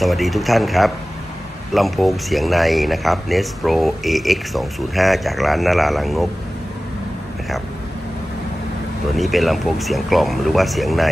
สวัสดีทุกท่านครับลำโพงเสียงในนะครับ Nes Pro AX 205จากร้านนาราลังนกนะครับ ตัวนี้เป็นลำโพงเสียงกล่อมหรือว่าเสียงใน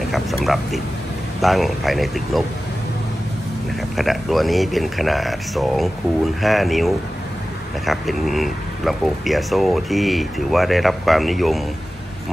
นะครับสำหรับติดตั้งภายในตึกนกนะครับขนาดตัวนี้เป็นขนาด2คูณ5นิ้วนะครับ เป็นลำโพงเปียโซที่ถือว่าได้รับความนิยม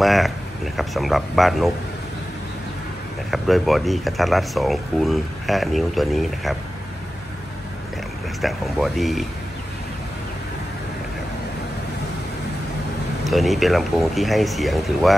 มากนะครับสำหรับบ้านนก นะครับด้วยบอดี้กระทัดรัด2คูณ5นิ้วตัวนี้นะครับนี่ลักษณะของบอดี้ตัวนี้เป็นลำโพงที่ให้เสียงถือว่า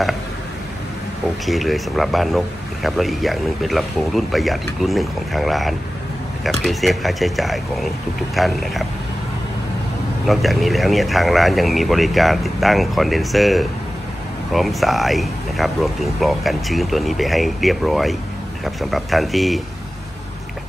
โอเคเลยสำหรับบ้านนกนะครับแล้วอีกอย่างหนึ่งเป็นลำโพงรุ่นประหยัดอีกรุ่นหนึ่งของทางร้านนะครับช่วยเซฟค่าใช้จ่ายของทุกๆทท่านนะครับ นอกจากนี้แล้วเนี่ยทางร้านยังมีบริการติดตั้งคอนเดนเซอร์ พร้อมสายนะครับรวมถึงปลอกกันชื้นตัวนี้ไปให้เรียบร้อยนะครับสำหรับท่านที่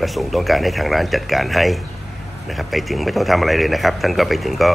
ประสงค์ต้องการให้ทางร้านจัดการให้นะครับไปถึงไม่ต้องทำอะไรเลยนะครับ ท่านก็ไปถึงก็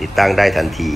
ติดตั้งได้ทันที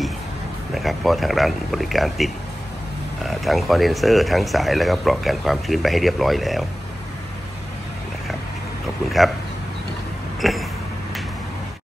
นะครับเพราะทางร้านบริการติดทั้งคอนเดนเซอร์ทั้งสายแล้วก็ปลอกกันความชื้นไปให้เรียบร้อยแล้วนะครับขอบคุณครับ